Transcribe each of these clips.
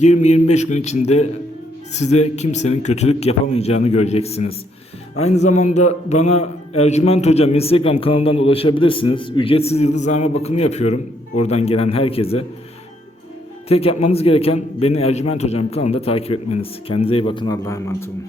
20-25 gün içinde size kimsenin kötülük yapamayacağını göreceksiniz. Aynı zamanda bana Ercüment Hocam Instagram kanalından ulaşabilirsiniz. Ücretsiz yıldızlama bakımı yapıyorum. Oradan gelen herkese. Tek yapmanız gereken beni Ercüment Hocam kanalında takip etmeniz. Kendinize iyi bakın. Allah'a emanet olun.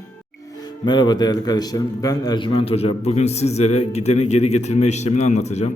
Merhaba değerli kardeşlerim. Ben Ercüment Hoca. Bugün sizlere gideni geri getirme işlemini anlatacağım.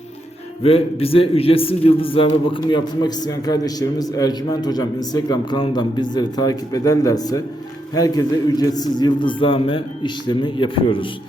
Ve bize ücretsiz yıldızlarla bakımı yaptırmak isteyen kardeşlerimiz Ercüment Hocam Instagram kanalından bizleri takip ederlerse herkese ücretsiz yıldızlame işlemi yapıyoruz.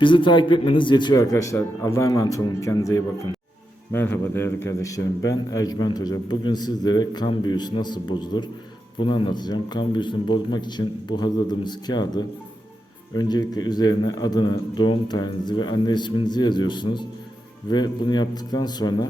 Bizi takip etmeniz yetiyor arkadaşlar. Allah'a emanet olun. Kendinize iyi bakın. Merhaba değerli kardeşlerim. Ben Ercüment Hoca. Bugün sizlere kan büyüsü nasıl bozulur bunu anlatacağım. Kan büyüsünü bozmak için bu hazırladığımız kağıdı öncelikle üzerine adını, doğum tarihinizi ve anne isminizi yazıyorsunuz. Ve bunu yaptıktan sonra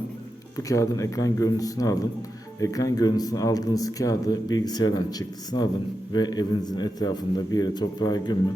bu kağıdın ekran görüntüsünü alın. Ekran görüntüsünü aldığınız kağıdı bilgisayardan çıktısını alın ve evinizin etrafında bir yere toprağa gömün.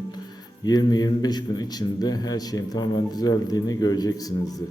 20-25 gün içinde her şeyin tamamen düzeldiğini göreceksinizdir.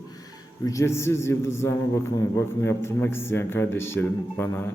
Ücretsiz yıldızlama bakımı, bakım yaptırmak isteyen kardeşlerim bana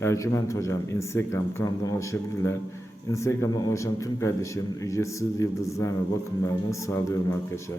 Ercüment Hocam Instagram kanalından ulaşabilirler. Instagram'dan ulaşan tüm kardeşlerim ücretsiz yıldızlama bakımlarını sağlıyorum arkadaşlar.